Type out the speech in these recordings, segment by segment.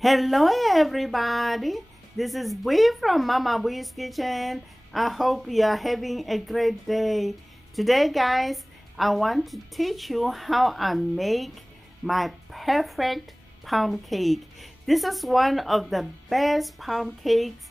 Hello everybody, this is Boi from Mama Boi's Kitchen. I hope you are having a great day. Today guys, I want to teach you how I make my perfect pound cake. This is one of the best pound cakes.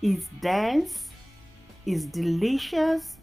It's dense, it's delicious,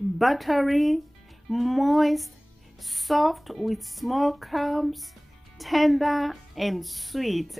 buttery, moist, soft with small crumbs, tender and sweet.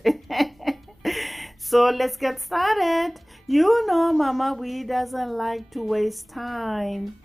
so let's get started. You know Mama Boi doesn't like to waste time.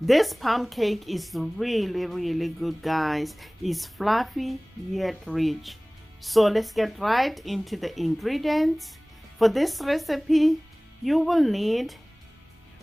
This pound cake is really really good guys. It's fluffy yet rich. So let's get right into the ingredients. For this recipe, you will need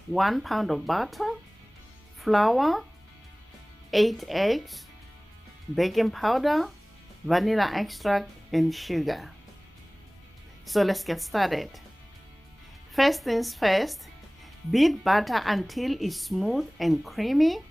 one pound of butter, flour, eight eggs, baking powder, vanilla extract, and sugar. So let's get started. First things first, beat butter until it's smooth and creamy.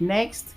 Next,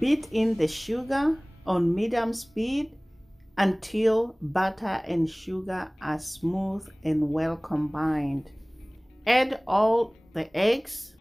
beat in the sugar on medium speed until butter and sugar are smooth and well combined. Add all the eggs.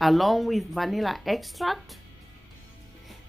Along with vanilla extract.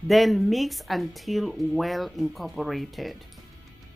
Then mix until well incorporated.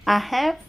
I have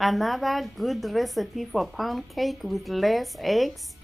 another good recipe for pound cake with less eggs.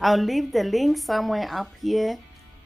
I'll leave the link somewhere up here.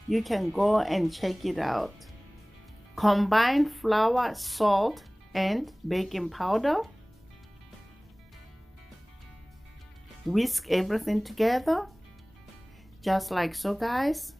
You can go and check it out. Combine flour salt and baking powder. Whisk everything together, just like so guys.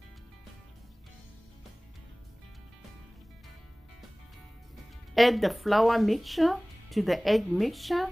Add the flour mixture to the egg mixture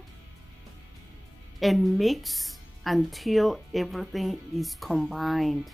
and mix until everything is combined.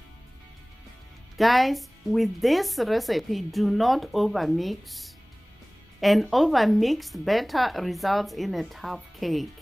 Guys, with this recipe, do not over mix an overmixed batter results in a tough cake.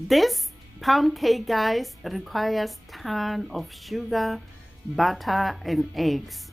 This pound cake, guys, requires ton of sugar, butter, and eggs.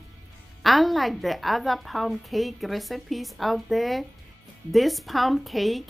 Unlike the other pound cake recipes out there, this pound cake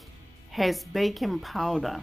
has baking powder.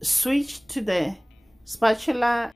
Switch to the spatula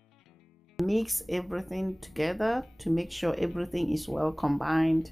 mix everything together to make sure everything is well combined.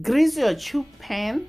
Grease your tube pan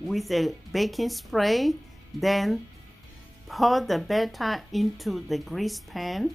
with a baking spray then pour the batter into the grease pan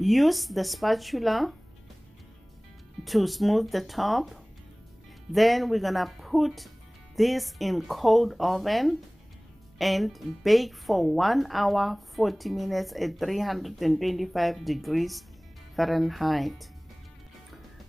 Use the spatula to smooth the top. Then we're gonna put this in cold oven and bake for one hour 40 minutes at 325 degrees Fahrenheit.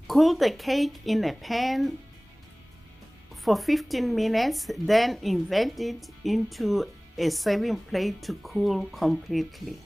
Cool the cake in a pan for 15 minutes then invert it into a serving plate to cool completely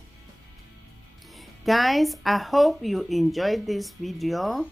guys i hope you enjoyed this video.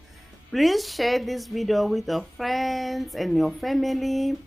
Please share this video with your friends and your family.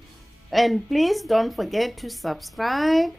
And please don't forget to subscribe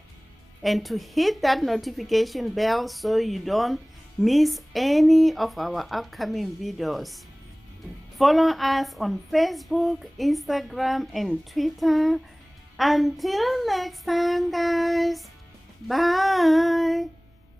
and to hit that notification bell so you don't miss any of our upcoming videos. Follow us on facebook instagram and twitter. Until next time guys. Bye.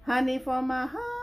Honey for my heart